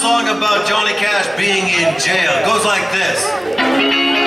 song about Johnny Cash being in jail. It goes like this.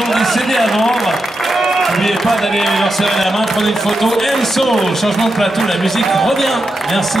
Ont des CD à vendre. N'oubliez pas d'aller leur serrer la main, prenez une photo. Enzo, changement de plateau, la musique revient. Merci.